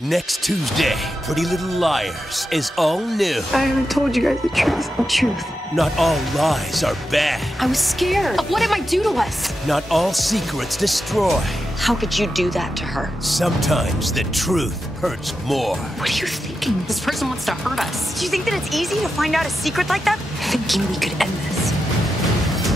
Next Tuesday, Pretty Little Liars is all new. I haven't told you guys the truth. The truth? Not all lies are bad. I was scared of what it might do to us. Not all secrets destroy. How could you do that to her? Sometimes the truth hurts more. What are you thinking? This person wants to hurt us. Do you think that it's easy to find out a secret like that? Thinking we could end this.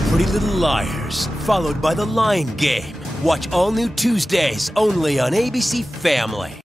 Pretty Little Liars, followed by The Lying Game. Watch all new Tuesdays only on ABC Family.